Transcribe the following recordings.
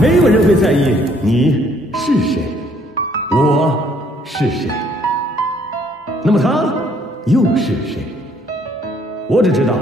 没有人会在意你是谁，我是谁，那么他又是谁？我只知道，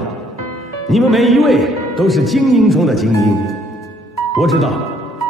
你们每一位都是精英中的精英。我知道，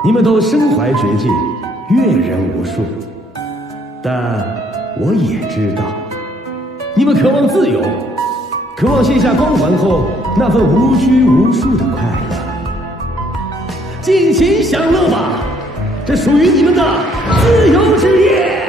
你们都身怀绝技，阅人无数。但我也知道，你们渴望自由，渴望卸下光环后那份无拘无束的快乐。尽情享乐吧，这属于你们的自由之夜。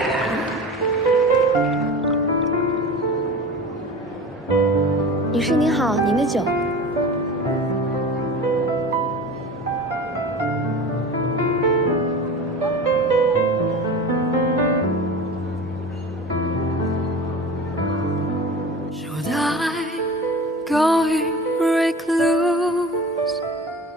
女士您好，您的酒。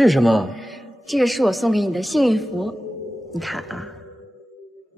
这是什么？这个是我送给你的幸运符，你看啊，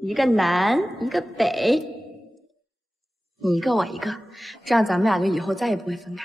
一个南，一个北，你一个我一个，这样咱们俩就以后再也不会分开。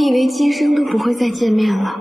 以为今生都不会再见面了，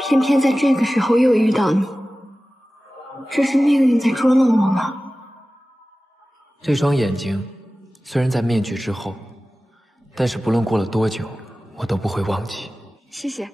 偏偏在这个时候又遇到你，这是命运在捉弄我吗？这双眼睛虽然在面具之后，但是不论过了多久，我都不会忘记。谢谢。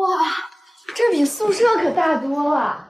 哇，这比宿舍可大多了。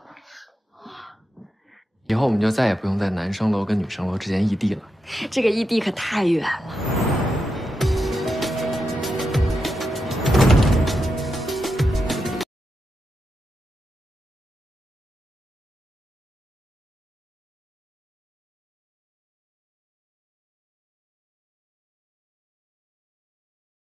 以后我们就再也不用在男生楼跟女生楼之间异地了。这个异地可太远了。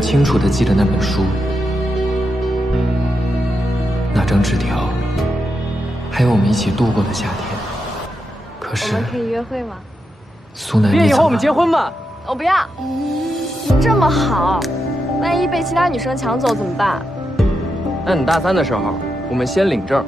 我清楚的记得那本书，那张纸条，还有我们一起度过的夏天。可是，我们可以约会吗？苏南，毕业以后我们结婚吧。我不要。你这么好，万一被其他女生抢走怎么办？那你大三的时候，我们先领证，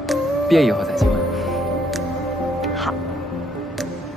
毕业以后再结婚。好，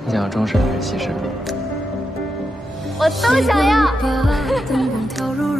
你想要中式还是牺牲？我都想要。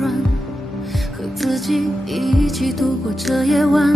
自己一起度过这夜晚，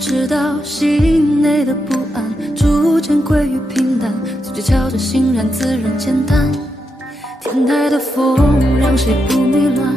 直到心内的不安逐渐归于平淡，自己瞧着欣然自然简单。天台的风让谁不迷乱？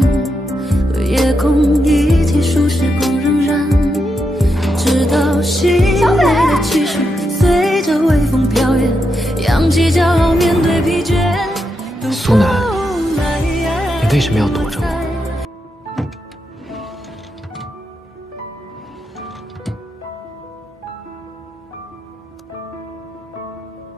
和夜空一起数时光荏苒，直到心内的期许随着微风飘远，扬起骄傲面对疲倦。苏南，你为什么要躲着我？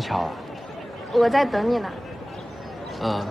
么巧啊！我在等你呢。嗯，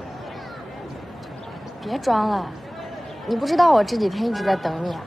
别装了，你不知道我这几天一直在等你啊。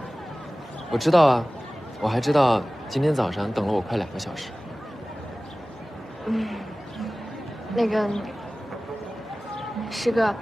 我知道啊，我还知道今天早上等了我快两个小时。嗯那个，师哥，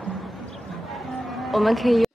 我们可以。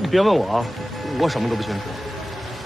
你别问我啊，我什么都不清楚。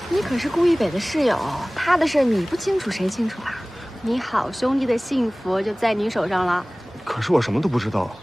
你可是顾一北的室友，他的事你不清楚谁清楚啊？你好兄弟的幸福就在你手上了。可是我什么都不知道。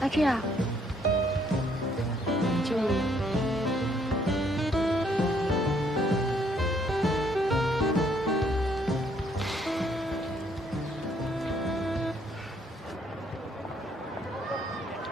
那这样，你就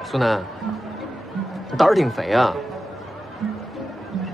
苏南，你胆儿挺肥啊，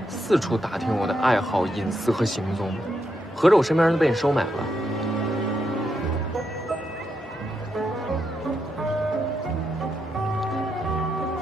四处打听我的爱好、隐私和行踪，合着我身边人都被你收买了。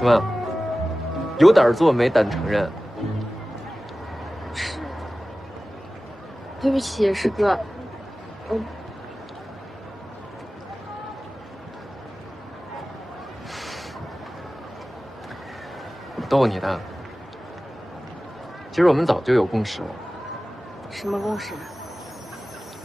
怎么，有胆做没胆承认？是对不起，师哥。我逗你的。其实我们早就有共识了，什么共识？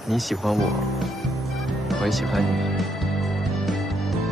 你喜欢我，我也喜欢你，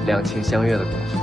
两情相悦的共识。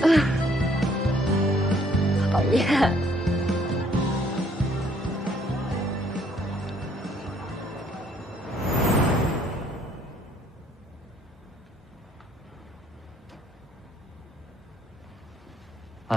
讨厌。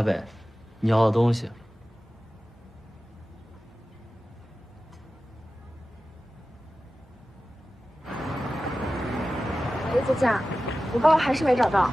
阿北，你要的东西。哎，佳佳，我包还是没找到。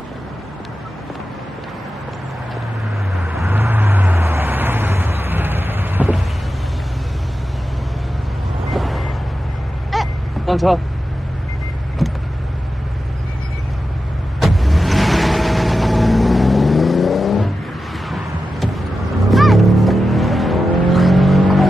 上车。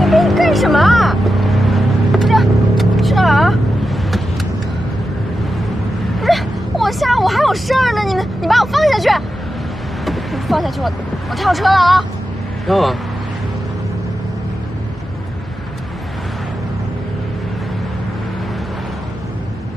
你别干什么啊？这去哪儿啊？不是，我下午还有事儿呢，你你把我放下去！你放下去，我我跳车了啊！要啊。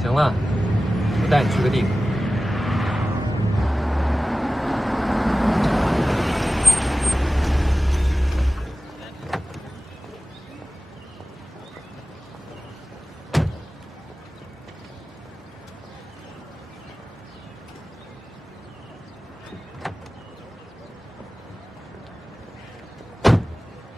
行了，我带你去个地方。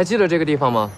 还记得这个地方吗？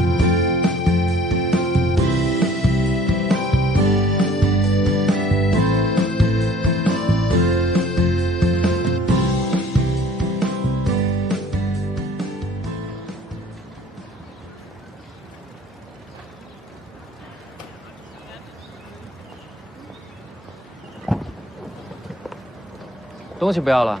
东西不要了，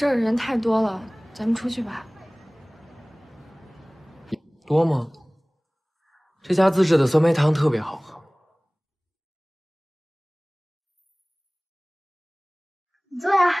这儿人太多了，咱们出去吧。多吗？这家自制的酸梅汤特别好喝。你坐呀。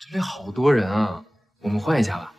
这里好多人啊，我们换一家吧。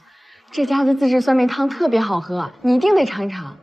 这家的自制酸梅汤特别好喝，你一定得尝一尝。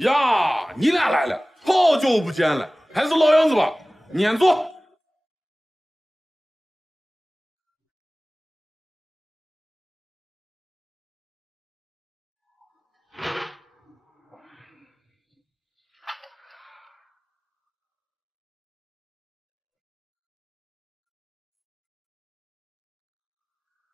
呀，你俩来了，好久不见了，还是老样子吧，撵坐。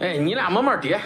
哎，你俩慢慢叠。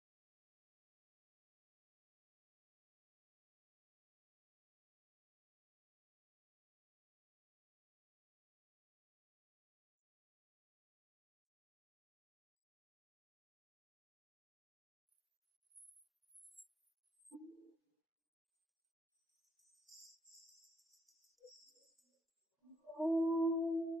Oh,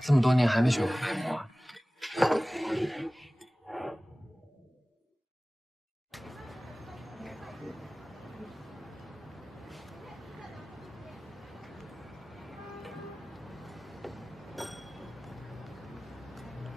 这么多年还没学会拍模啊？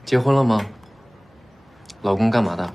结婚了吗？老公干嘛的？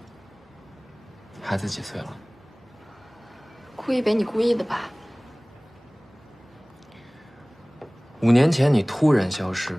孩子几岁了？顾一北，你故意的吧？五年前你突然消失，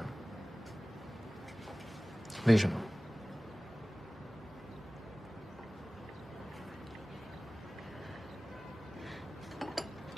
为什么？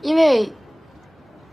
因为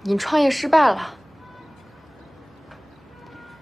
你创业失败了，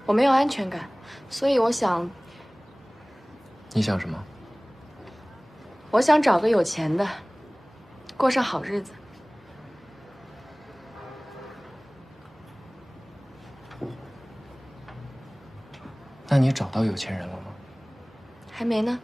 我没有安全感，所以我想，你想什么？我想找个有钱的，过上好日子。那你找到有钱人了吗？还没呢。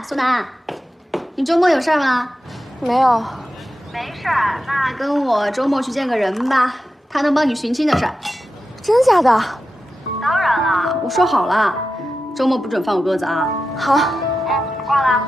喂，苏南，你周末有事儿吗？没有，没事儿，那跟我周末去见个人吧，他能帮你寻亲的事儿。真假的？当然了，我说好了，周末不准放我鸽子啊。好，嗯，挂了。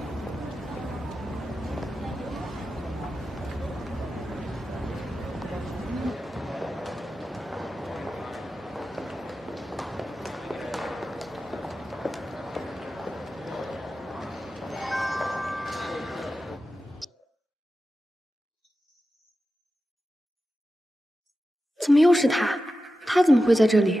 是他？他怎么会在这里？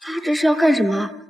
他这是要干什么？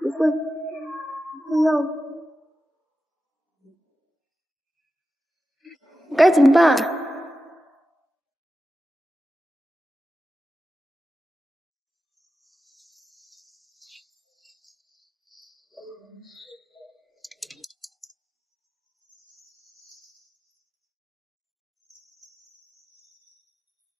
不会，不会要我该怎么办？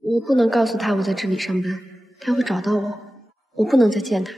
我不能告诉他我在这里上班，他会找到我，我不能再见他。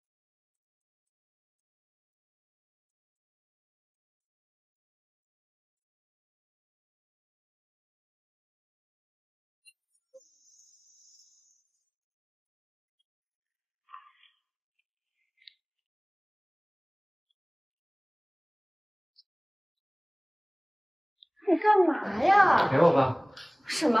你干嘛呀？给我吧，什么？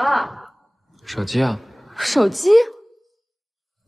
手机啊！手机？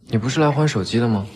你不是来还手机的吗？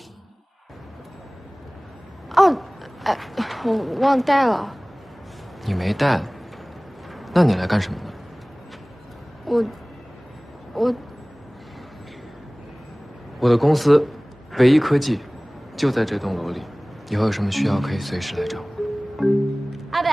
哦，哎，我忘带了。你没带，那你来干什么呢？我，我我的公司，唯一科技，就在这栋楼里。以后有什么需要可以随时来找我。阿北，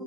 顾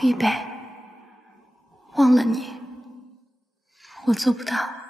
一北，忘了你，我做不到。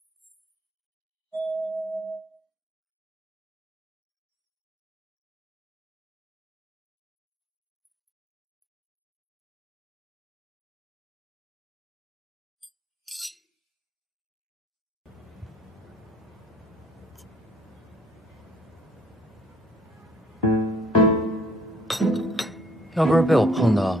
要不是被我碰到，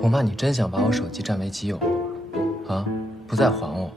恐怕你真想把我手机占为己有，啊，不再还我。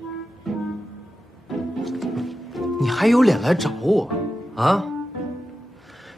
你还有脸来找我啊？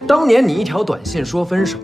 当年你一条短信说分手，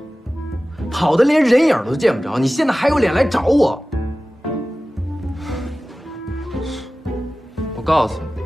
跑的连人影都见不着，你现在还有脸来找我？我告诉你，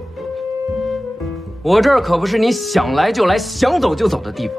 我这儿可不是你想来就来、想走就走的地方。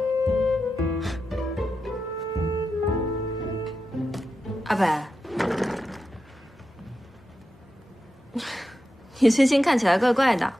你最近看起来怪怪的，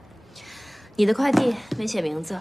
你的快递没写名字。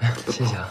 谢谢啊。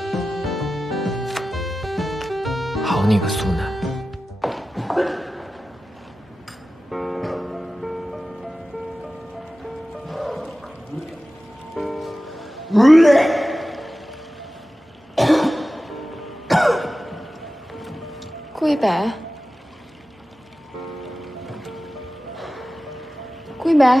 顾一北，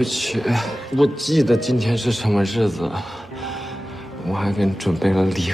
对不起，我记得今天是什么日子，我还给你准备了礼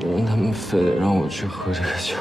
物，他们非得让我去喝这个酒，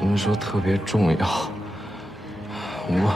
他们说特别重要，我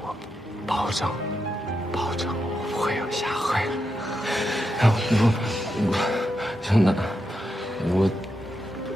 我保证，保证我不会有下回。我我真的，我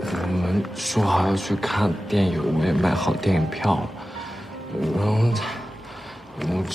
我们说好要去看电影，我也买好电影票了。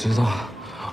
我知道，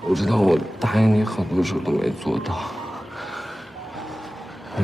我知道我答应你很多事都没做到。我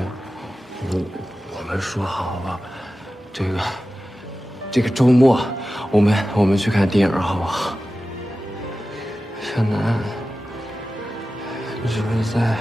我我们说好了，这个这个周末我们我们去看电影好不好？小南，你是不是在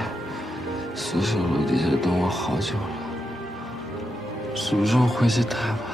宿舍楼底下等我好久了？什么时候回去ถ่吧？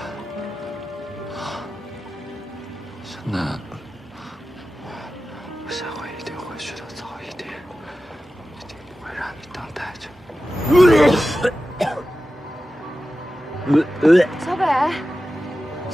小南，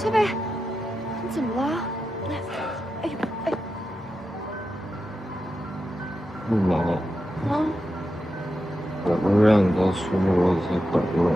小北，你怎么了？来哎呦，哎，不忙，啊，我不是让你到宿舍楼底下等我，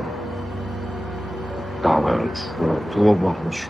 大晚上出来多不安全。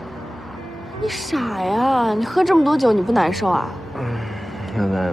你傻呀？你喝这么多酒，你不难受啊？小南，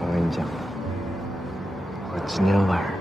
我跟你讲，我今天晚上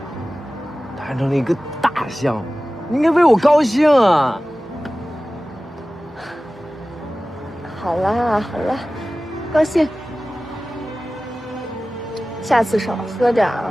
谈成了一个大项目，你应该为我高兴啊！好啦好啦，高兴。下次少喝点啊。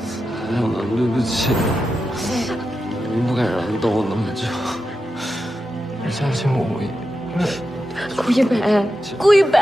小南，对不起，我不该让你等我那么久。你相信我，我顾一北，顾一北，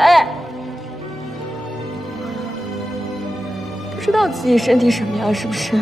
不知道自己身体什么样是不是？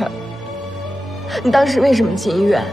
你当时为什么进医院？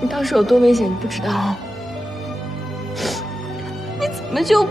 你当时有多危险，你不知道？你怎么就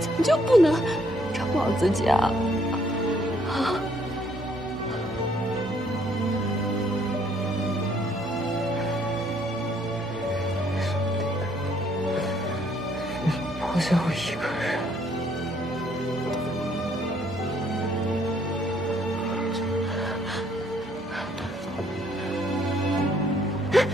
怎么就不能照顾好自己？啊！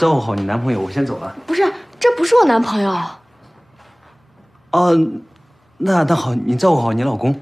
照顾好你男朋友，我先走了。不是，这不是我男朋友，哦，那那好，你照顾好你老公。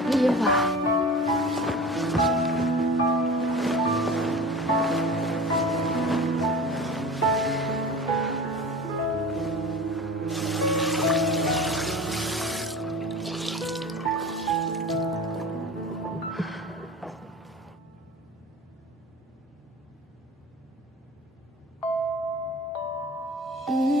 嗯。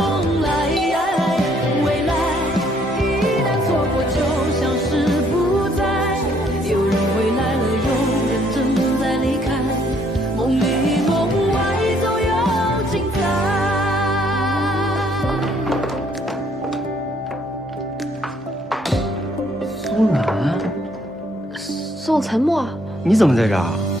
么在这儿？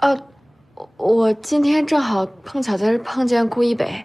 呃，我我今天正好碰巧在这碰见顾一北，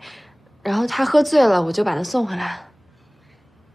然后他喝醉了，我就把他送回来。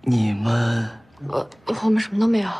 你们我，我们什么都没有。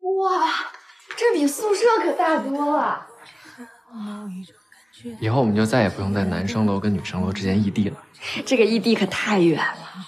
哇，这比宿舍可大多了。以后我们就再也不用在男生楼跟女生楼之间异地了。这个异地可太远了。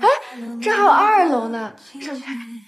哎，这还有二楼呢，上去看看。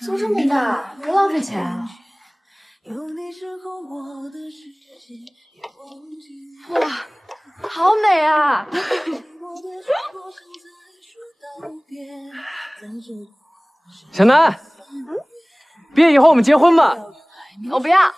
租这么大，别浪费钱啊！哇，好美啊！小南，毕业以后我们结婚吧。我不要，你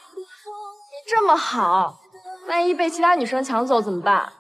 这么好，万一被其他女生抢走怎么办？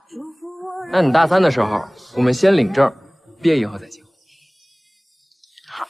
那你大三的时候，我们先领证，毕业以后再结婚。好。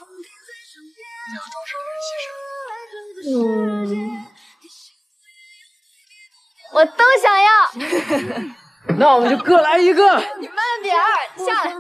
嗯，我都想要。那我们就各来一个。你慢点儿，下来。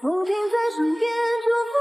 风停在身边，祝福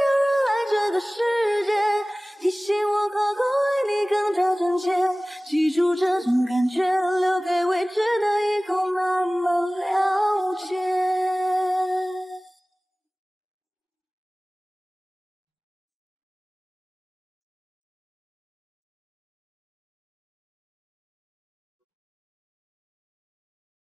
有人来这个世界，提醒我好好爱你，更加真切。记住这种感觉，留给未知的以后慢慢了解。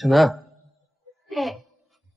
小南，哎，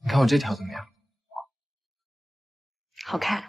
你看我这条怎么样？好看。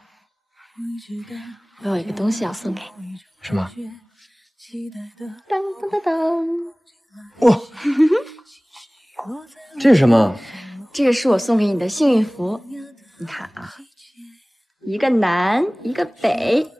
我有一个东西要送给你。什么？当当当当！哇，这是什么？这个是我送给你的幸运符。你看啊，一个南，一个北，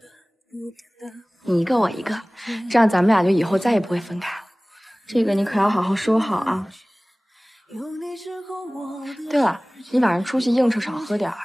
你一个我一个，这样咱们俩就以后再也不会分开了。这个你可要好好收好啊。对了，你晚上出去应酬少喝点儿。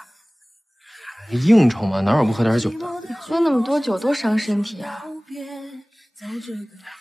应酬嘛，哪有不喝点酒的？你喝那么多酒多伤身体啊！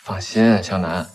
放心，小南，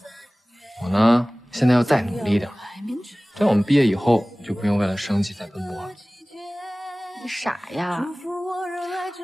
我呢现在要再努力点，这样我们毕业以后就不用为了生计再奔波了。你傻呀！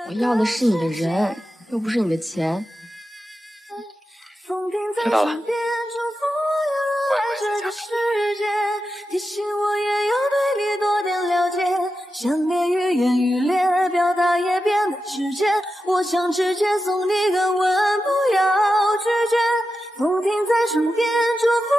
我要的是你的人，又不是你的钱。知道了。爱这个世界提醒我也要对你多点了解，想念愈演愈烈，表达也变得直接。我想直接送你个吻，不要拒绝。风停在身边，祝福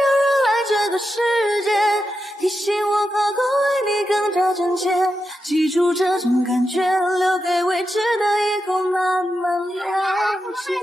有人来这个世界，提醒我好好爱你，更加真切。记住这种感觉，留给未知的以后慢慢了解。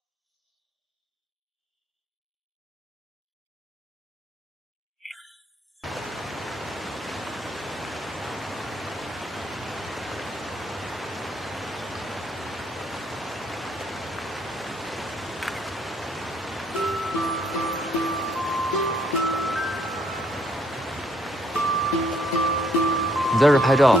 在这拍照，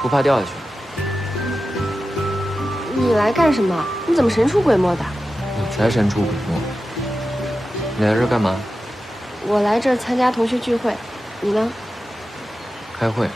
不怕掉下去？你来干什么？你怎么神出鬼没的？你才神出鬼没。你来这干嘛？我来这参加同学聚会，你呢？开会。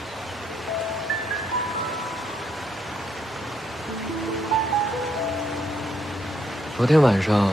昨天晚上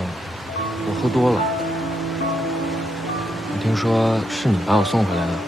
我喝多了，我听说是你把我送回来的。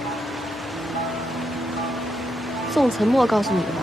宋岑墨告诉你的吧？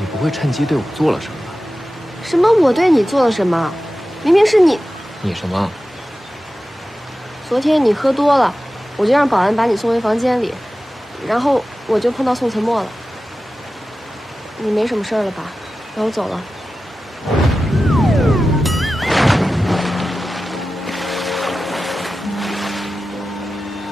你不会趁机对我做了什么吧？什么？我对你做了什么？明明是你。你什么？昨天你喝多了，我就让保安把你送回房间里，然后我就碰到宋岑墨了。你没什么事儿了吧？那我走了。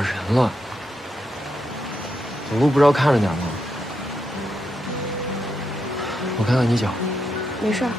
人了，走路不知道看着点吗？我看看你脚。没事儿。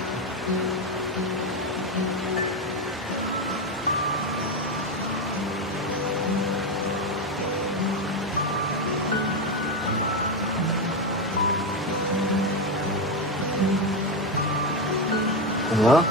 怎么了？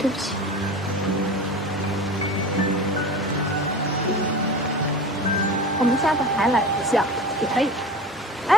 对不起。我们下次还来不下也可以。哎，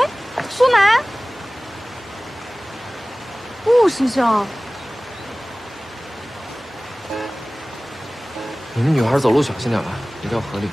苏楠，顾师兄，你们女孩走路小心点吧，别掉河里。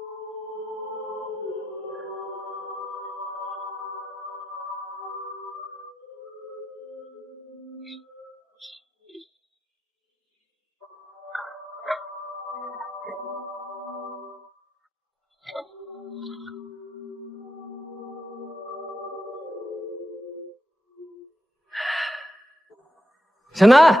小南，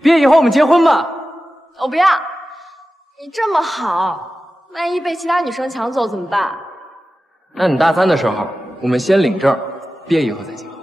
毕业以后我们结婚吧。我不要。你这么好，万一被其他女生抢走怎么办？那你大三的时候，我们先领证，毕业以后再结婚。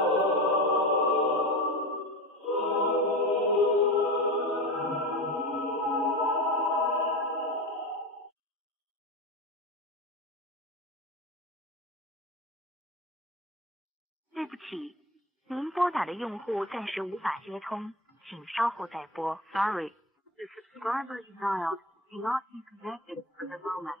时无法接通，请稍后再拨。Sorry, the subscriber you dialed cannot be connected for the moment.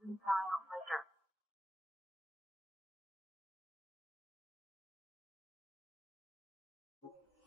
Please dial later.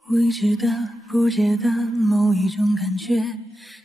未知的、不解的某一种感觉，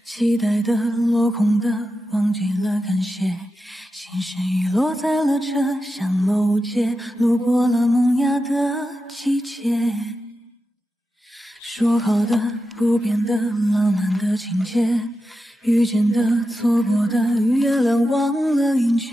期待的、落空的，忘记了感谢。心事遗落在了车厢某节，路过了萌芽的季节。说好的、不变的、浪漫的情节，遇见的、错过的，月亮忘了迎接。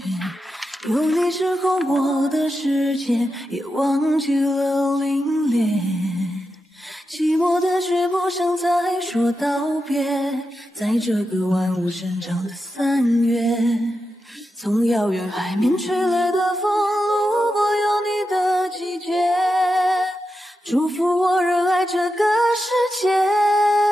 有你之后，我的世界也忘记了凛冽。寂寞的却不想再说道别，在这个万物生长的三月，从遥远海面吹来的风，路过有你的季节，祝福我热爱这个世界。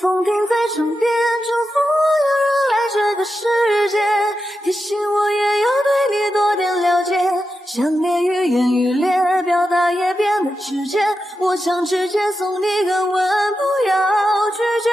风停在窗边，祝福我要热爱这个世界，提醒我也要对你多点了解。想念愈演愈烈，表达也变得直接。我想直接送你个吻，不要拒绝。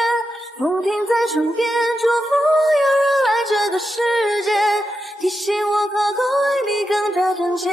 风停在窗边，祝福我要热爱这个世界，提醒我好好爱你更加真切。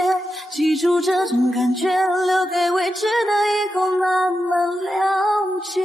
记住这种感觉，留给未知的以后慢慢了解。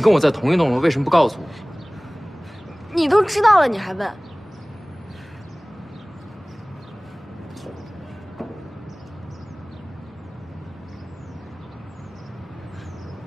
你跟我在同一栋楼，为什么不告诉我？你都知道了，你还问？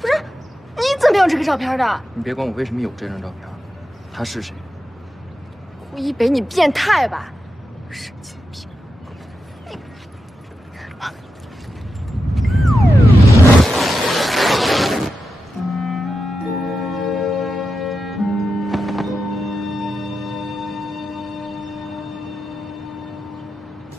不是，你怎么有这个照片的？你别管我为什么有这张照片，他是谁？胡一北，你变态吧？神经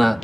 南，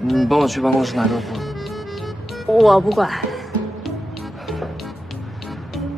你帮我去办公室拿张符。我不管。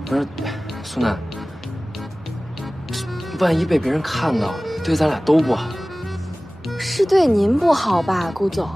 不是，苏南，万一被别人看到，对咱俩都不好。是对您不好吧，顾总？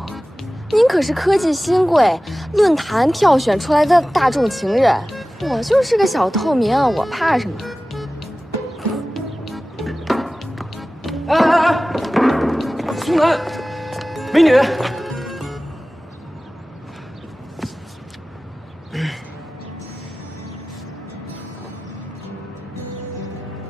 您可是科技新贵，论坛票选出来的大众情人，我就是个小透明，我怕什么？美女。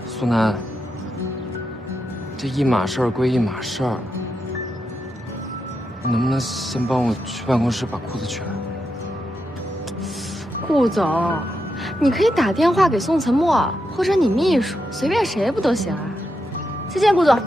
苏南，这一码事儿归一码事儿，你能不能先帮我去办公室把裤子取来？顾总，你可以打电话给宋岑墨或者你秘书，随便谁不都行啊？再见，顾总。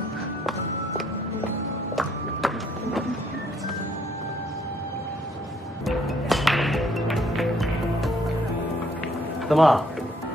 怎么，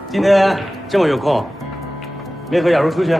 今天这么有空，没和雅茹出去？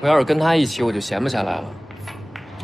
我要是跟她一起，我就闲不下来了。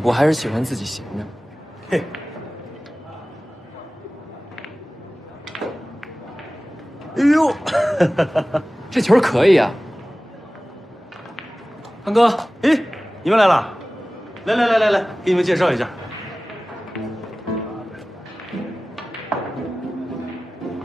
我还是喜欢自己闲着。嘿，哎呦，这球可以啊！康哥，哎，你们来了，来来来来来，给你们介绍一下，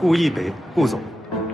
顾一北，顾总，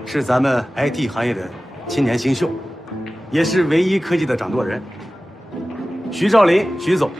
是咱们 IT 行业的青年新秀，也是唯一科技的掌舵人。徐兆林，徐总，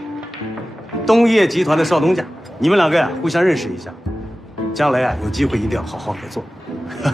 东业集团的少东家，你们两个呀互相认识一下，将来啊有机会一定要好好合作。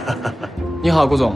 你好，顾总。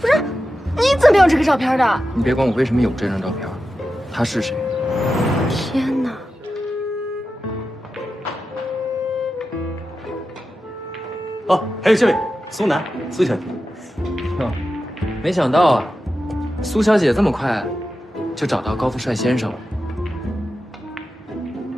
不是，你怎么有这个照片的。你别管我为什么有这张照片，他是谁？天哪！哦，还有这位苏楠，苏小姐。哟，没想到啊，苏小姐这么快就找到高富帅先生了。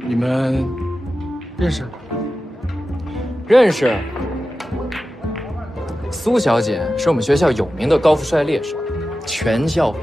你们认识？认识。苏小姐是我们学校有名的高富帅猎手，全校。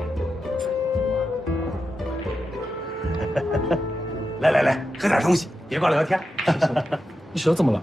点东西，别光聊天。你手怎么了？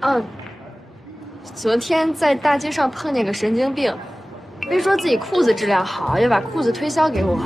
嗯，昨天在大街上碰见个神经病，非说自己裤子质量好，要把裤子推销给我。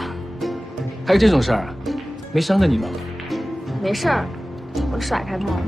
还有这种事儿啊？没伤着你吧？没事儿，我甩开他了。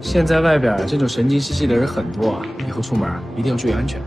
现在外边这种神经兮兮的人很多啊，以后出门一定要注意安全。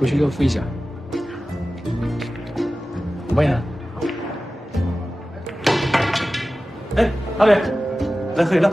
回去热敷一下。我帮哎，阿伟，来喝饮料。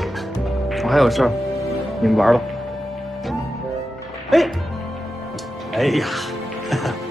我还有事儿，你们玩吧。哎，哎呀，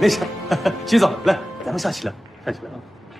没事。徐总，来，咱们下去聊，下去聊啊，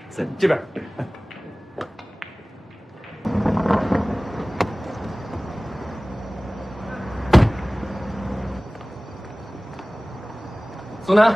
在这边。苏楠，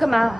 干嘛？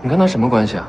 你跟他什么关系啊？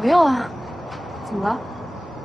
朋友啊，怎么了？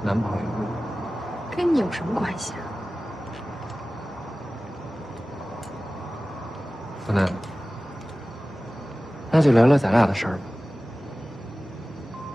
男朋友。跟你有什么关系啊？那就聊聊咱俩的事儿吧。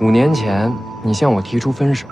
五年前你向我提出分手，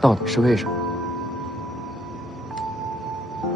到底是为什么？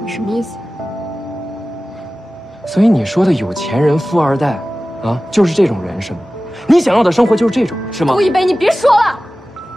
你什么意思？所以你说的有钱人、富二代，啊，就是这种人是吗？你想要的生活就是这种，是吗？顾一北，你别说了！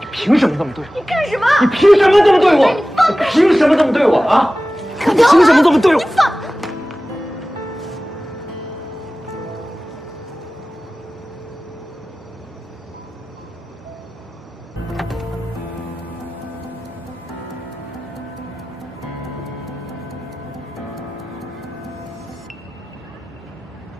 你凭什么这么对我？你干什么？你凭什么这么对我？你放开！凭什么这么对我啊？可掉凭什么这么对我？你放！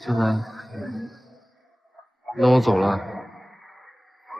小南，那我走了，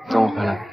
等我回来。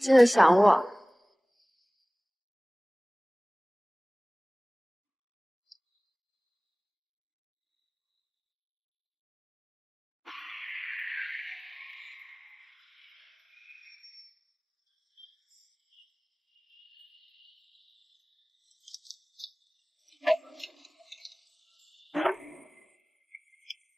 记得想我。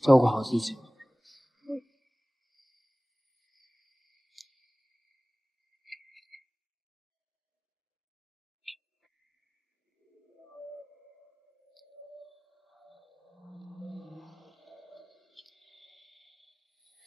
照顾好自己。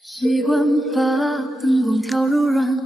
习惯把灯光调柔软，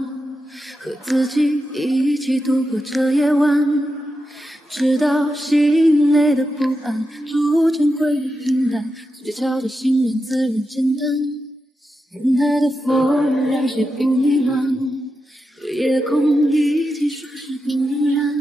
和自己一起度过这夜晚，直到心内的不安逐渐归于平淡，嘴角悄着欣然自然简单。人海的风让谁不迷茫？夜空一起舒适不仍然。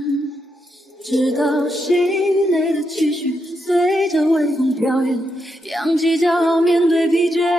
直到心内的期许随着微风飘远，扬起骄傲面对疲倦，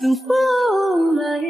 等风来，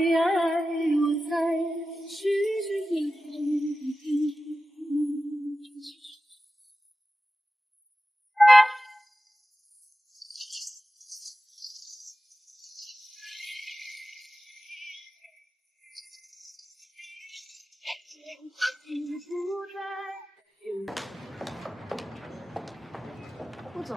顾总，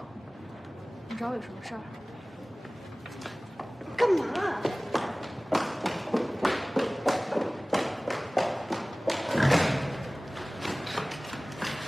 你找我有什么事儿？干嘛？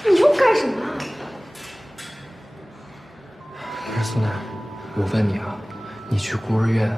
你又干什么？苏楠，我问你啊，你去孤儿院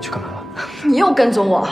去干嘛了？你又跟踪我，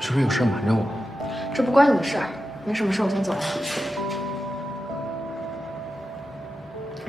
是不是有事瞒着我？这不关你的事儿。没什么事，我先走了。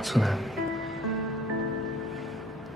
苏楠，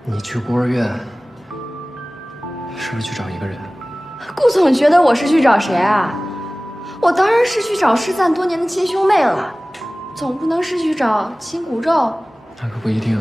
你去孤儿院是不是去找一个人？顾总觉得我是去找谁啊？我当然是去找失散多年的亲兄妹了，总不能是去找亲骨肉。那可不一定。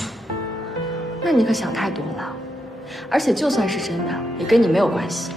那你可想太多了。而且就算是真的，也跟你没有关系。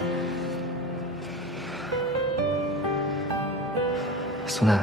苏楠，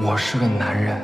我是个男人，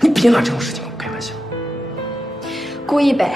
你别拿这种事情跟我开玩笑。顾一北，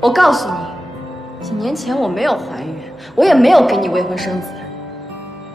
我告诉你，几年前我没有怀孕，我也没有给你未婚生子，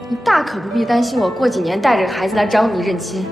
你大可不必担心我过几年带着孩子来找你认亲。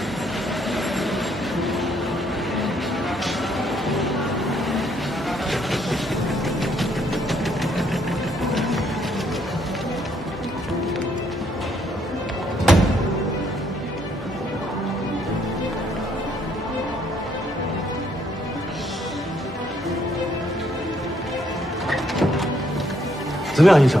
么样，医生？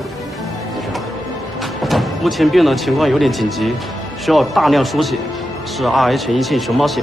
目前病人情况有点紧急，需要大量输血，是 Rh 阴性熊猫血。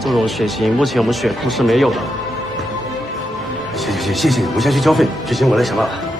这种血型目前我们血库是没有的。行行行，谢谢你，我先去交费，这钱我来想办法。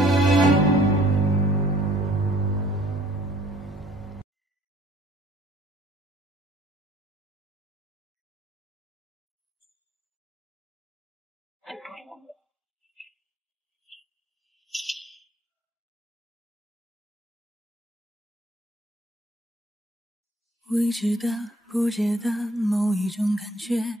未知的，不解的某一种感觉，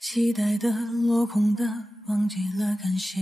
期待的落空的忘记了感谢，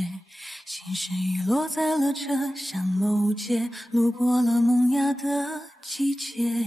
心事遗落在了车厢某节，路过了萌芽的季节。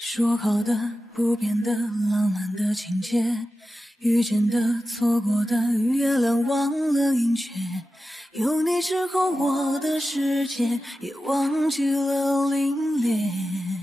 说好的不变的浪漫的情节，遇见的错过的月亮忘了圆缺。有你之后，我的世界也忘记了凛冽。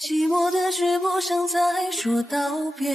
寂寞的却不想再说道别，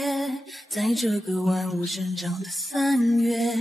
在这个万物生长的三月，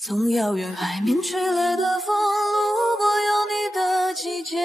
从遥远海面吹来的风，路过有你的季节，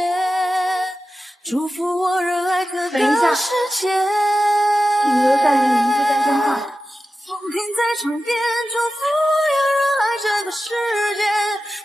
祝福我热爱可等一下的世界。你留下你名字在电话。风停在窗边，祝福我要热爱这个世界，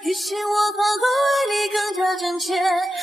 提醒我好好爱你更加真切，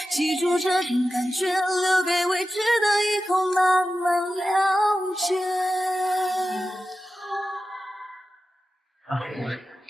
记住这种感觉，留给未知的以后慢慢了解。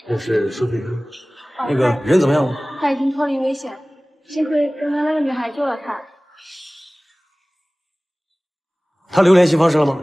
这是收费哥，那个人怎么样了？他已经脱离危险，幸亏刚刚那个女孩救了他。他留联系方式了吗？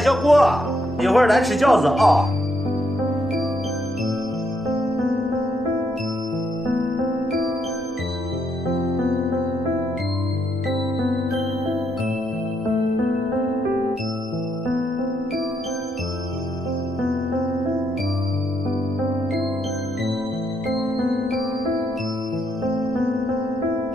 小郭，一会儿来吃饺子啊。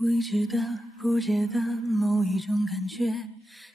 未知的、不解的某一种感觉，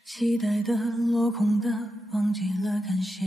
期待的、落空的忘记了感谢，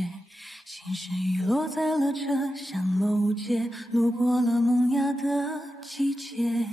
心事遗落在了车厢某街，路过了萌芽的季节。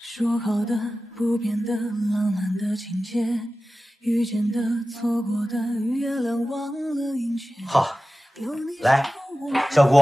说好的不变的浪漫的情节，遇见的、错过的月亮忘了圆缺。好，来，小姑，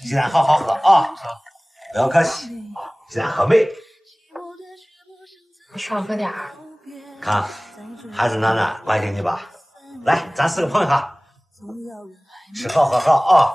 今天好好喝啊，不要客气，今天喝美。你少喝点儿。看，还是楠楠关心你吧。来，咱四个碰一下，吃好喝好啊。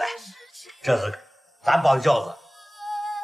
来，这是咱包的饺子，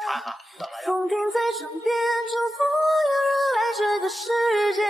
尝一下。风停在窗边，祝福我要热爱这个世界，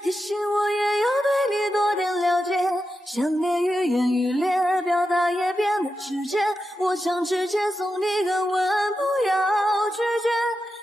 提醒我也要对你多点了解。想念愈演愈烈，表达也变得直接。我想直接送你个吻，不要拒绝。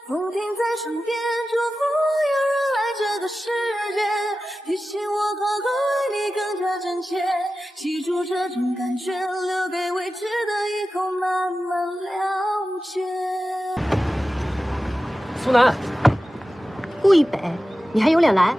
风停在窗边，祝福我要热爱这个世界，提醒我好好爱你更加真切。记住这种感觉，留给未知的以后慢慢了解。苏南，顾一北，你还有脸来？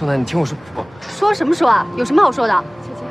苏南，你听我说，我说什么说啊？有什么好说的？姐姐，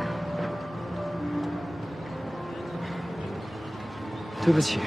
对不起。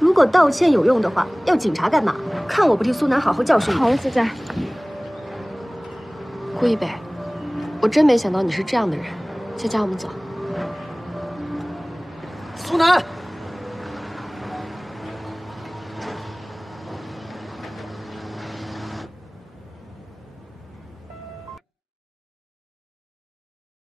如果道歉有用的话，要警察干嘛？看我不替苏南好好教训你！好了，姐姐。顾一北，我真没想到你是这样的人。佳佳，我们走。苏南，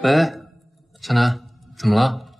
喂，小南，怎么了？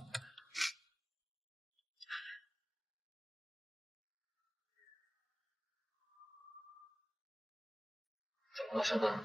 怎么了，小南？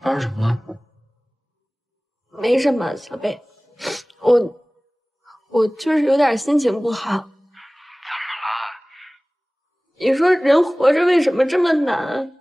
发生什么了？没什么，小贝，我我就是有点心情不好。怎么了？你说人活着为什么这么难？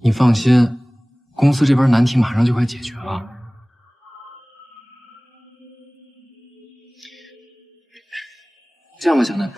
你放心，公司这边难题马上就快解决了。这样吧，小南，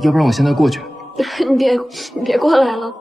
要不然我现在过去。你别你别过来了，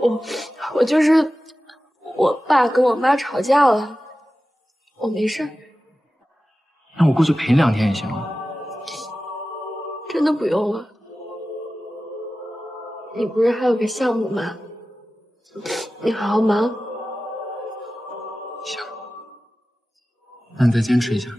我我就是我爸跟我妈吵架了，我没事。那我过去陪你两天也行啊。真的不用了，你不是还有个项目吗？你好好忙。行，那你再坚持一下。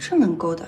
狐狸精还真能勾搭。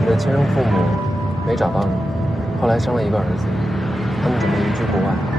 你的亲生父母没找到你，后来生了一个儿子，他们准备移居国外。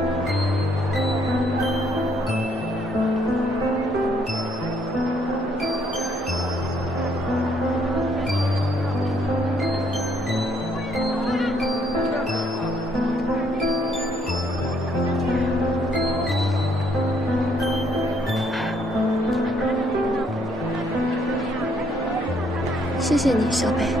谢谢你，小北。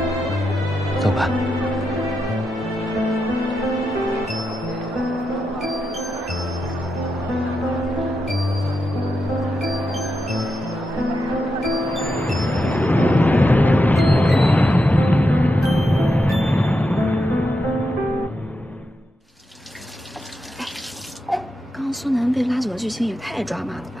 太抓马了吧！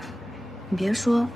你别说，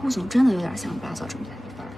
顾总真的有点像八嫂这么大一份儿。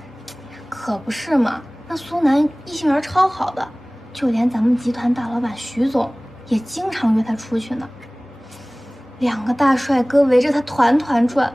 可不是嘛，那苏南异性缘超好的，就连咱们集团大老板徐总也经常约他出去呢。两个大帅哥围着他团团转，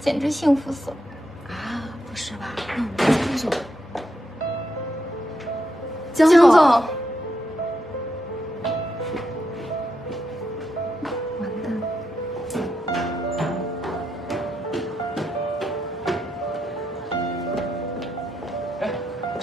简直幸福死了。啊，不是吧？那我们顾总江总。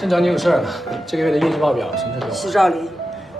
正找你有事儿呢。这个月的业绩报表什么时候给我？徐兆林，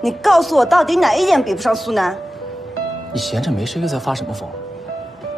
你告诉我，到底哪一点比不上苏南？你闲着没事又在发什么疯？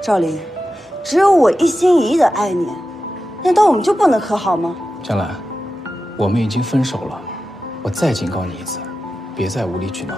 赵林，只有我一心一意的爱你，难道我们就不能和好吗？江兰，我们已经分手了，我再警告你一次，别再无理取闹。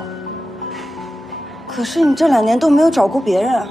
可是你这两年都没有找过别人啊。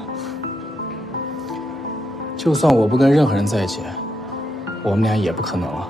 就算我不跟任何人在一起，我们俩也不可能了。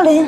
赵林，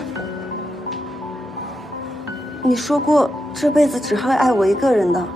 你说过这辈子只会爱我一个人的，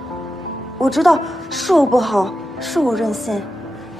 我知道是我不好，是我任性，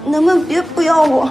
能不能别不要我？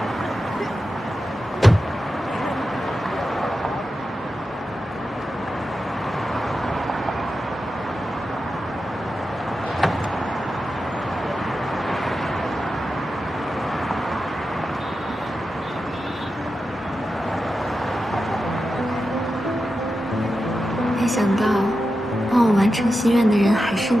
心愿的人还是你，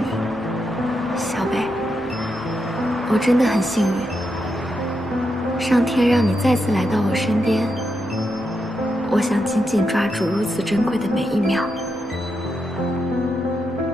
小北。我真的很幸运，上天让你再次来到我身边。我想紧紧抓住如此珍贵的每一秒，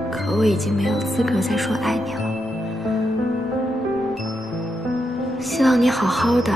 可我已经没有资格再说爱你了。希望你好好的，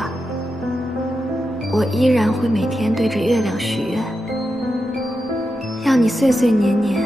我依然会每天对着月亮许愿。要你岁岁年年、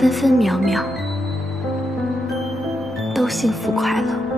分分秒秒都幸福快乐。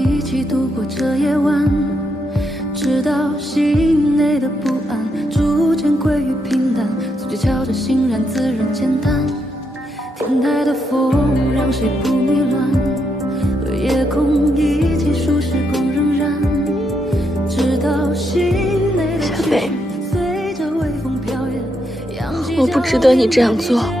你这样做。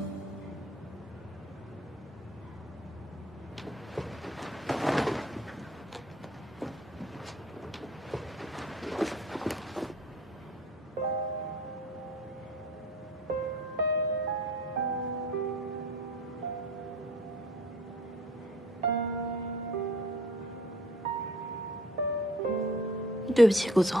对不起，顾总，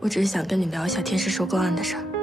我只是想跟你聊一下天师收购案的事儿。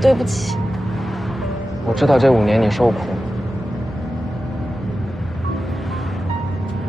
对不起。我知道这五年你受苦，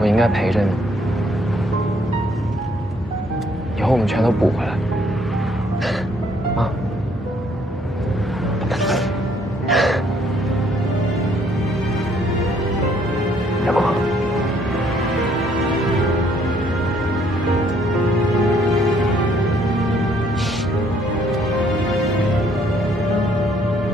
我应该陪着你。以后我们全都补回来。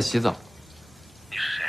在洗澡。你是谁？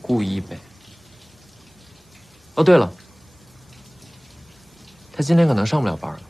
顾一北。哦，对了，他今天可能上不了班了，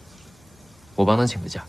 我帮他请个假。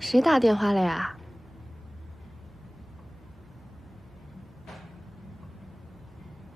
谁打电话了呀？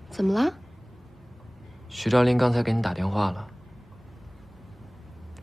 怎么了？徐兆林刚才给你打电话了，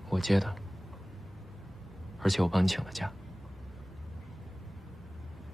我接的，而且我帮你请了假。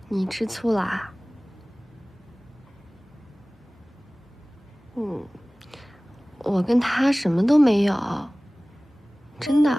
你吃醋啦？嗯，我跟他什么都没有，真的。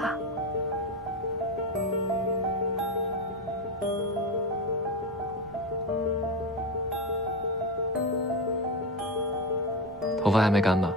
头发还没干吧？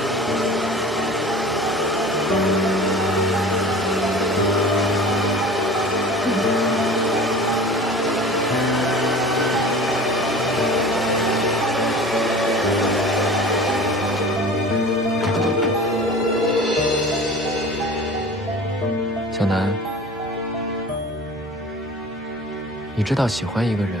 我知道喜欢一个人，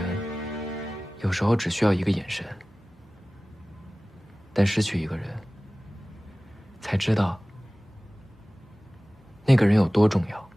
有时候只需要一个眼神，但失去一个人，才知道那个人有多重要。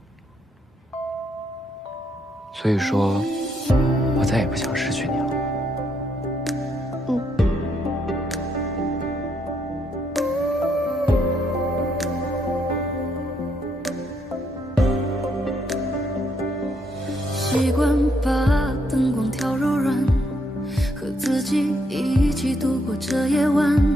所以说，我再也不想失去你了。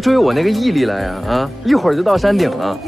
追我那个毅力来呀！啊，一会儿就到山顶了。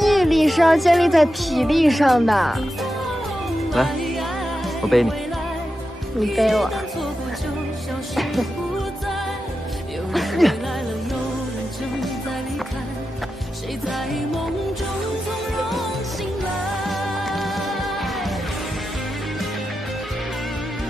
毅力是要建立在体力上的。来，我背你。你背我。谁在梦中从容醒来？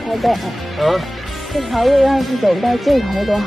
小北，啊，这条路要是走不到尽头多好。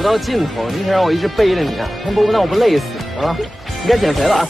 走不到尽头，你想让我一直背着你啊？那不那我不累死啊？你该减肥了啊！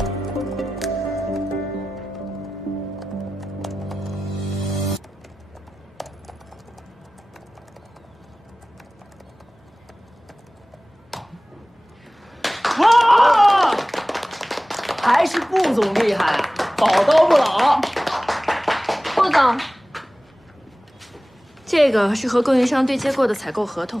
是和供应商对接过的采购合同，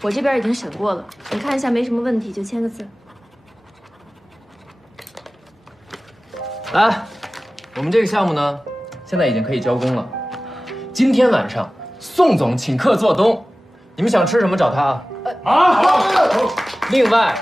我这边已经审过了，你看一下没什么问题就签个字。来，我们这个项目呢，现在已经可以交工了。今天晚上，宋总请客做东，你们想吃什么找他啊。啊，好。另外，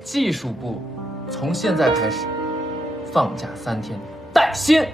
技术部从现在开始放假三天，带薪。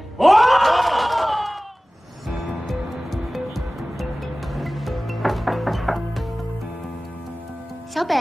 小北，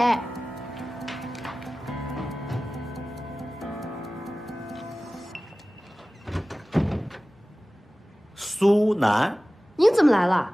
苏南，你怎么来了？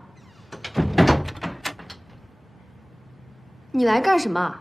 你来干什么？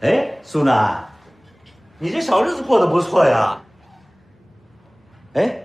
哎，苏南，你这小日子过得不错呀。哎，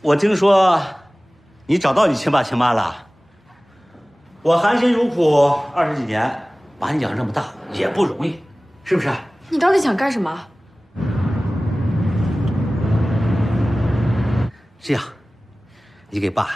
我听说你找到你亲爸亲妈了。我含辛茹苦二十几年，把你养这么大也不容易，是不是？你到底想干什么？这样，你给爸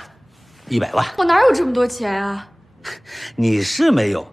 一百万。我哪有这么多钱啊？你是没有，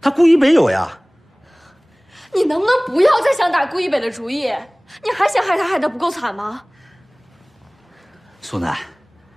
他顾一北有呀。你能不能不要再想打顾一北的主意？你还想害他害得不够惨吗？苏南，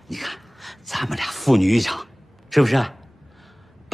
你看，咱们俩父女一场，是不是？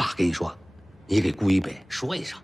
爸跟你说，你给顾一北说一声，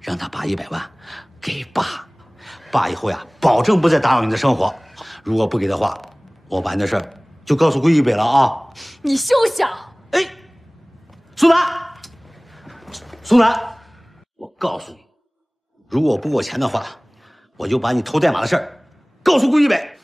让他把一百万给爸。爸以后呀，保证不再打扰你的生活。如果不给的话，我把你的事儿就告诉顾一北了啊。你休想！哎，苏楠，苏楠，我告诉你，如果不给我钱的话，我就把你偷代码的事儿告诉顾一北。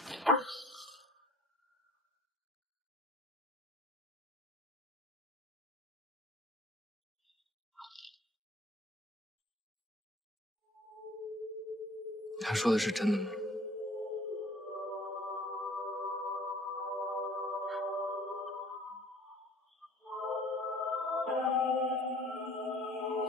说的是真的吗？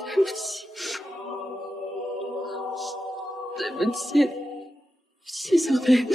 对不起，对不起，对不起，小北。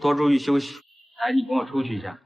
多注意休息。哎你跟我出去一下。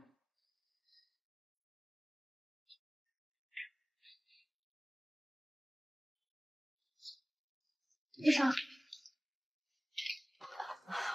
医生。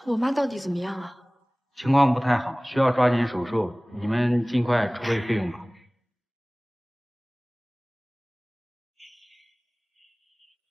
我妈到底怎么样了情况不太好需要抓紧手术你们尽快筹备费用吧。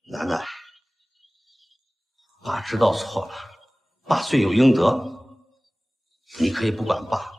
兰兰爸知道错了爸罪有应得。你可以不管爸，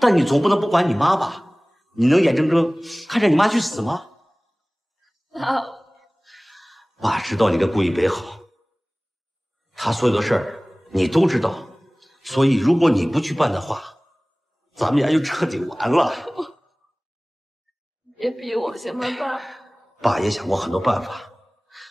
但你总不能不管你妈吧？你能眼睁睁看着你妈去死吗？爸，爸知道你跟顾一北好，他所有的事儿你都知道，所以如果你不去办的话，咱们家就彻底完了。别逼我行吗，爸？爸也想过很多办法，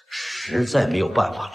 实在没有办法了。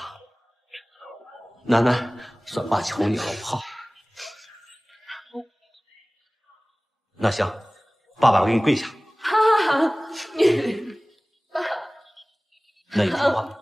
楠楠，算爸求你好不好？那行，爸爸我给你跪下。啊，你爸，那你听话。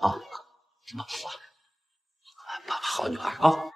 啊，听爸话，爸爸好女儿啊，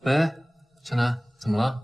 喂，小南，怎么了？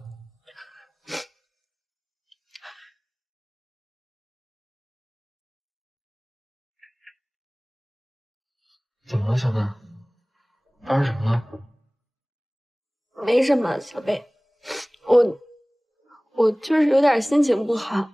怎么了，小南？发生什么了？没什么，小贝，我我就是有点心情不好。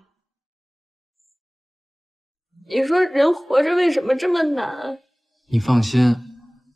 你说人活着为什么这么难？你放心，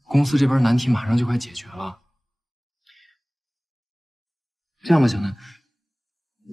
公司这边难题马上就快解决了。这样吧，小南，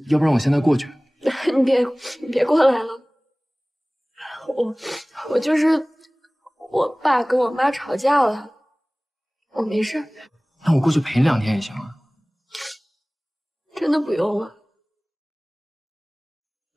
要不然我现在过去。你别你别过来了，我我就是我爸跟我妈吵架了，我没事。那我过去陪你两天也行啊。真的不用了，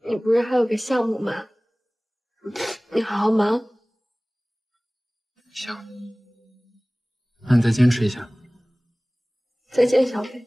你不是还有个项目吗？你好好忙。行，那你再坚持一下。再见，小贝。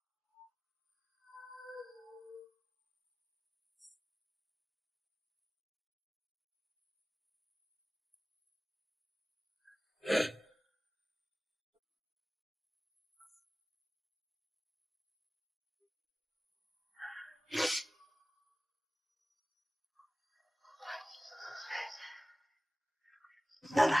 楠楠，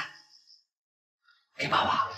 给爸爸，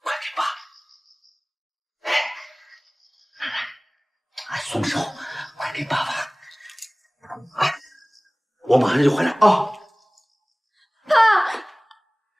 快给爸！哎，奶奶，哎，松手，快给爸爸！哎，我马上就回来啊！爸，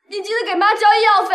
你记得给妈交医药费。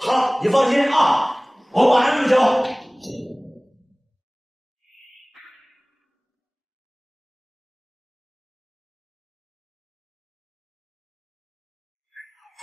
好，你放心啊，我马上就交。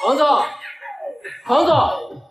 王总，王总，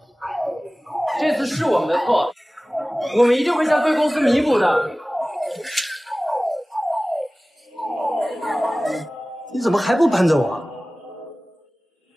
这次是我们的错，我们一定会向贵公司弥补的。你怎么还不搬走啊？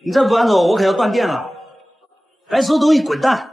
你再不搬走，我可要断电了！该收东西滚蛋！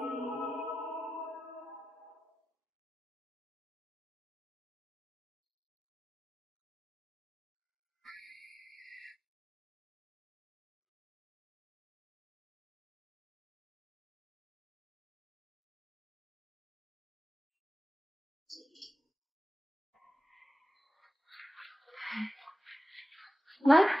妈，哎，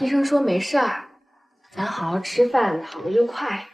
医生说没事儿，咱好好吃饭，好的就快。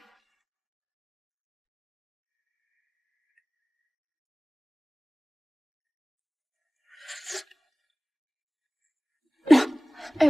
哎，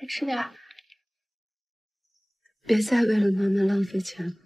再吃点。别再为了妈妈浪费钱了。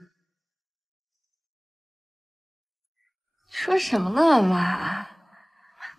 说什么呢，妈？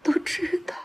都知道。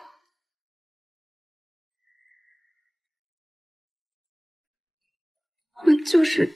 我就是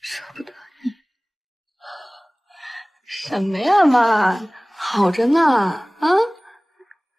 舍不得你。什么呀，妈？好着呢，啊，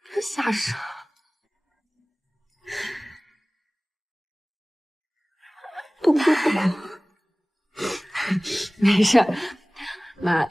别瞎说。不哭不哭，没事，妈，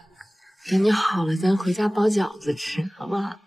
等你好了，咱回家包饺子吃，好不好？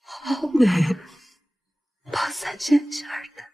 好美，包三鲜馅儿的。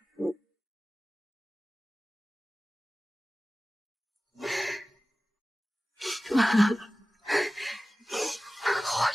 妈，活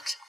着。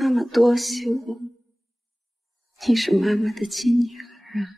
妈妈多希望你是妈妈的亲女儿啊！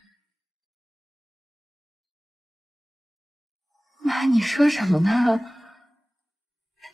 妈，你说什么呢？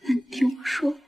那你听我说，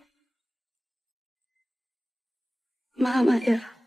妈妈呀，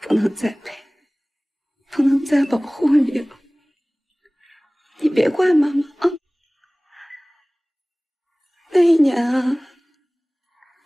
不能再陪，不能再保护你了。你别怪妈妈啊！那一年啊，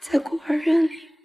在孤儿院里。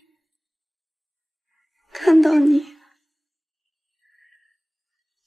看到你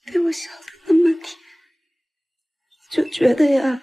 对我笑的那么甜，就觉得呀，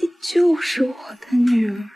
你就是我的女儿。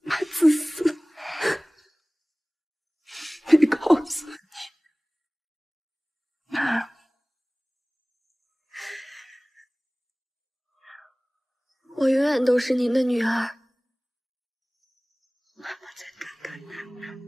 妈自私，没告诉你。妈，我永远都是您的女儿。妈妈再看看他。现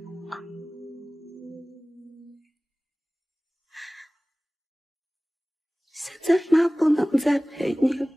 在妈不能再陪你了，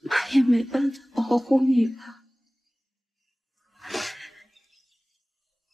妈也没办法保护你了。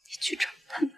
你去找他们。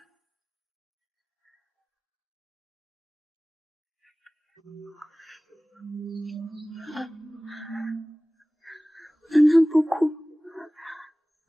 楠楠不哭，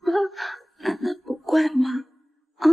妈，楠楠不怪妈，啊？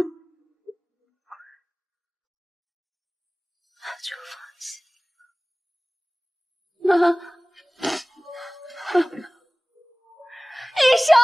妈，医生，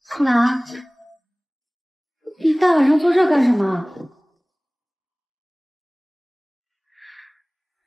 苏南，你大晚上坐这干什么？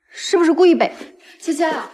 是不是故意北？佳佳，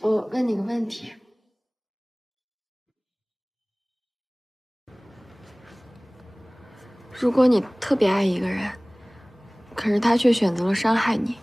我问你个问题。如果你特别爱一个人，可是他却选择了伤害你，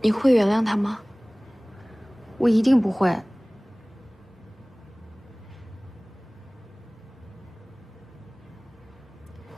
你会原谅他吗？我一定不会。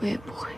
我也不会。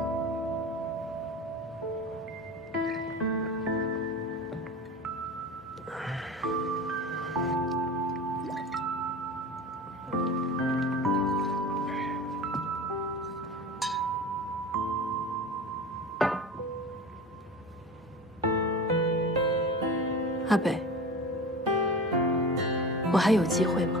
还有机会吗？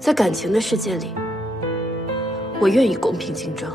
在感情的世界里，我愿意公平竞争。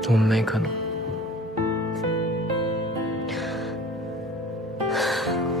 怎么没可能？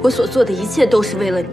我所做的一切都是为了你。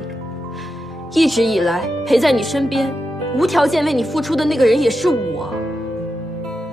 一直以来陪在你身边，无条件为你付出的那个人也是我。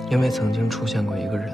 因为曾经出现过一个人，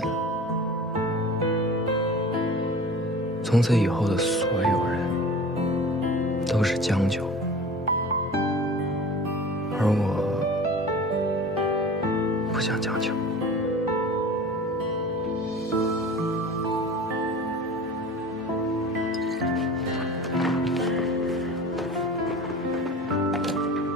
从此以后的所有人都是将就，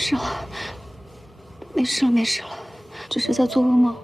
没事了，没事了，没事了，只是在做噩梦。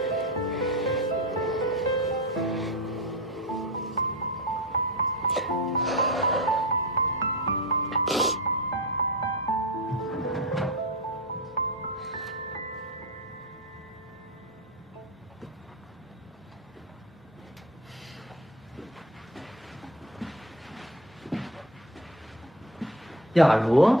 雅茹，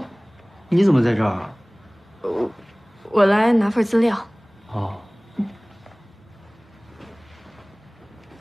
你怎么在这儿？我我来拿份资料，哦，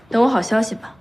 等我好消息吧。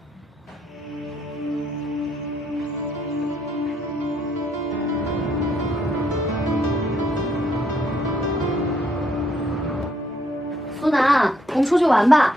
苏南，我们出去玩吧。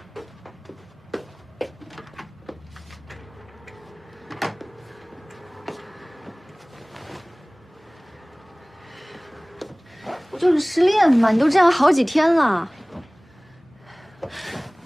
我就是失恋嘛，你都这样好几天了。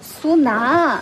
苏南，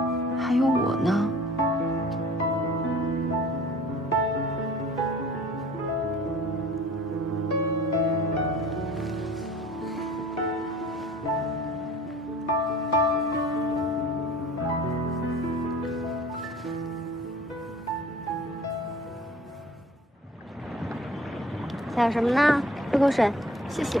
想什么呢？喝口水，谢谢。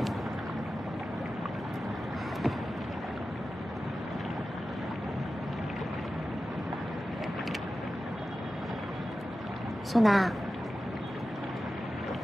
苏南，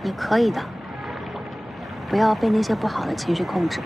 你可以的，不要被那些不好的情绪控制。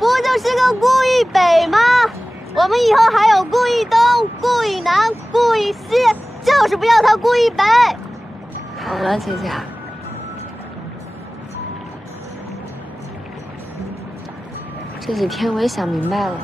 不就是个顾一北吗？我们以后还有顾一东、顾一南、顾一西，就是不要他顾一北。好了，姐姐。这几天我也想明白了，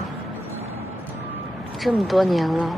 这么多年了，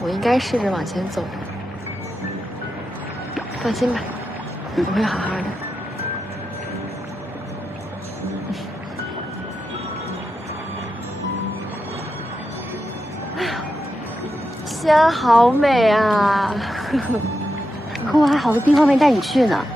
我应该试着往前走。放心吧，我会好好的。西安好美啊！可我还好多地方没带你去呢。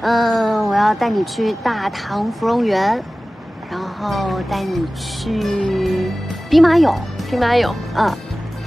嗯，我要带你去大唐芙蓉园，然后带你去兵马俑，兵马俑，嗯，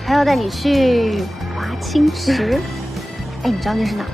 还要带你去华清池。哎，你知道那是哪吗？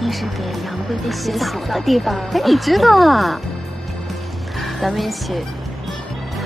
那是给杨贵妃洗澡的地方。哎，你知道啊？咱们一起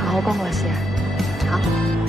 好好逛逛西安。好。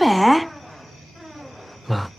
北，妈，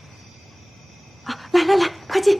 来来来，快进。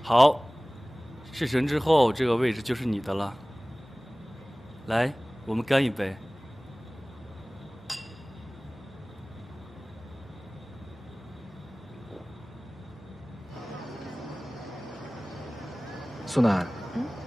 好，事成之后，这个位置就是你的了。来，我们干一杯。苏南，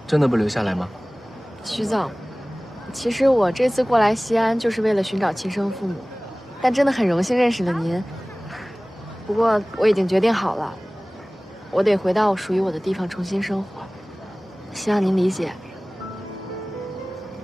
真的不留下来吗？徐总，其实我这次过来西安就是为了寻找亲生父母，但真的很荣幸认识了您。不过我已经决定好了，我得回到属于我的地方重新生活，希望您理解。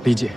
理解。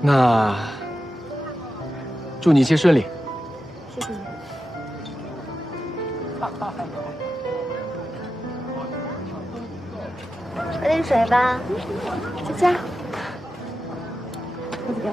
那祝你一切顺利。谢谢你。喝点水吧，佳佳。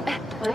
哎，我来。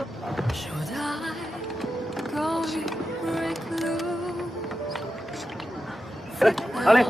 哎，阿丽，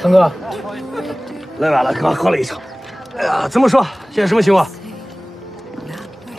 腾哥，来晚了，刚喝了一场。哎呀，怎么说？现在什么情况？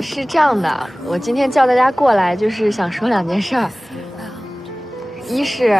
是这样的，我今天叫大家过来，就是想说两件事儿。一是，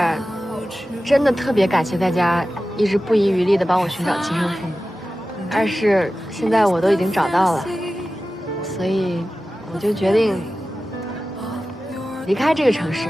真的特别感谢大家一直不遗余力的帮我寻找亲生父母；二是，现在我都已经找到了，所以我就决定离开这个城市，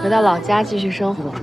回到老家继续生活。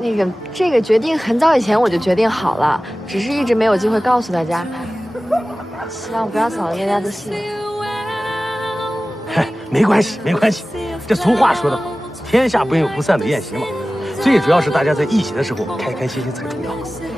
那个，这个决定很早以前我就决定好了，只是一直没有机会告诉大家。希望不要扫了大家的兴。嗨，没关系，没关系。这俗话说得好，天下没有不散的宴席嘛。最主要是大家在一起的时候开开心心才重要，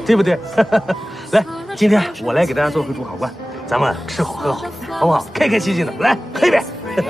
对不对？来，今天我来给大家做回主考官，咱们吃好喝好，好不好？开开心心的，来喝一杯。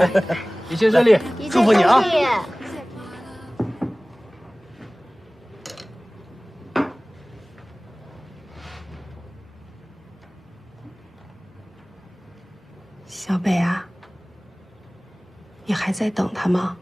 一切顺利，祝福你啊！小北啊，你还在等他吗？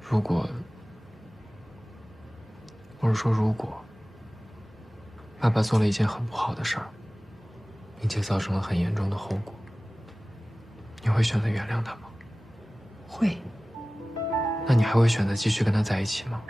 如果，我是说如果，爸爸做了一件很不好的事儿，并且造成了很严重的后果，你会选择原谅他吗？会。那你还会选择继续跟他在一起吗？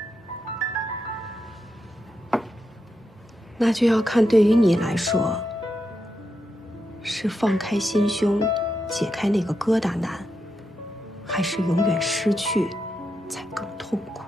那就要看对于你来说，是放开心胸，解开那个疙瘩难，还是永远失去，才更痛苦。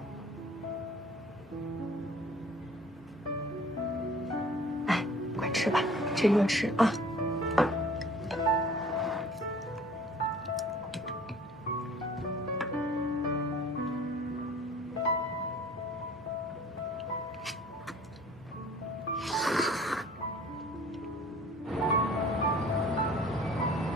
哎，快吃吧，趁热吃啊！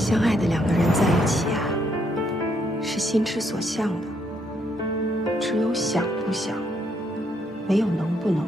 相爱的两个人在一起啊，是心之所向的。只有想不想，没有能不能，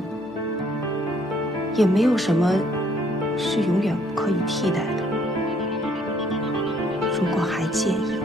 也没有什么是永远不可以替代的。如果还介意，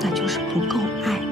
那就是不够爱。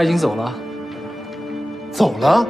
他已经走了。走了？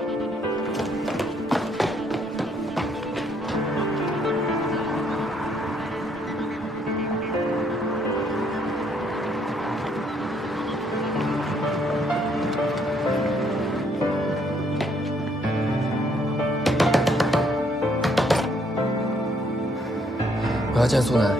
我要见苏南。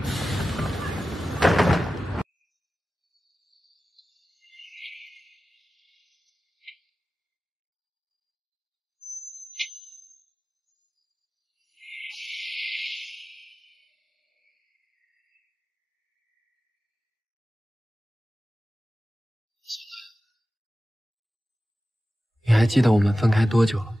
还记得我们分开多久了？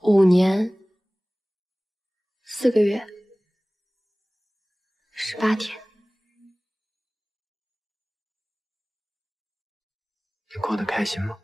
五年，四个月，十八天。你过得开心吗？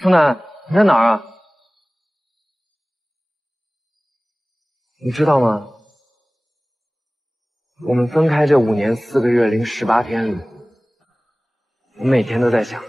苏南，你在哪儿啊？你知道吗？我们分开这五年四个月零十八天里，我每天都在想，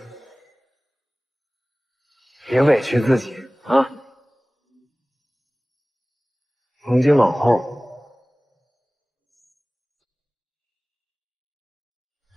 别委屈自己啊！从今往后，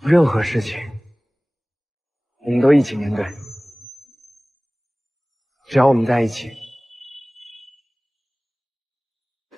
任何事情，我们都一起面对。只要我们在一起，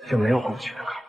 就没有过不去的坎。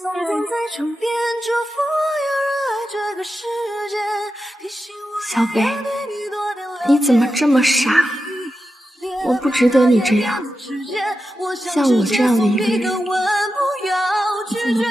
送葬在床边，祝福有人爱这个世界。提醒我小北，你怎么这么傻？我不值得你这样。像我这样的一个人，怎么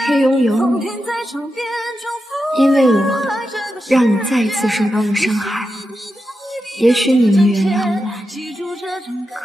配拥有你？因为我让你再一次受到了伤害。也许你能原谅我，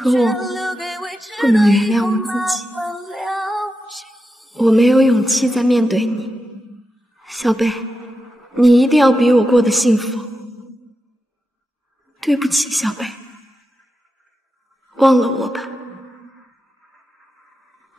可我不能原谅我自己。我没有勇气再面对你，小贝，你一定要比我过得幸福。对不起，小贝，忘了我吧。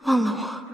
忘了我。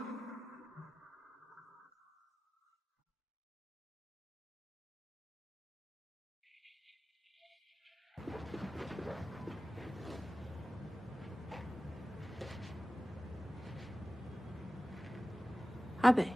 阿北。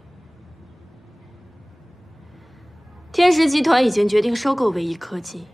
天石集团已经决定收购唯一科技。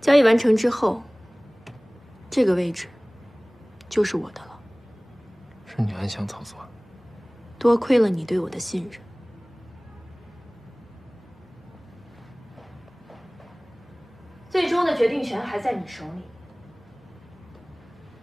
交易完成之后这个位置就是我的了。是你暗箱操作？多亏了你对我的信任。最终的决定权还在你手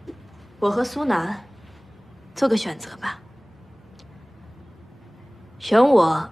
里，我和苏南做个选择吧。选我，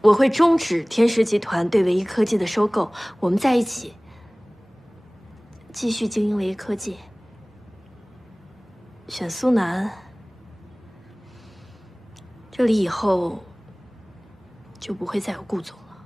我会终止天石集团对唯一科技的收购，我们在一起继续经营维科技。选苏南，这里以后就不会再有顾总了。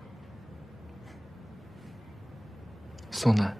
苏南，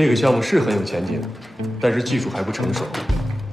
这个项目是很有前景，但是技术还不成熟，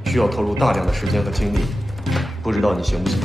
需要投入大量的时间和精力。不知道你行不行？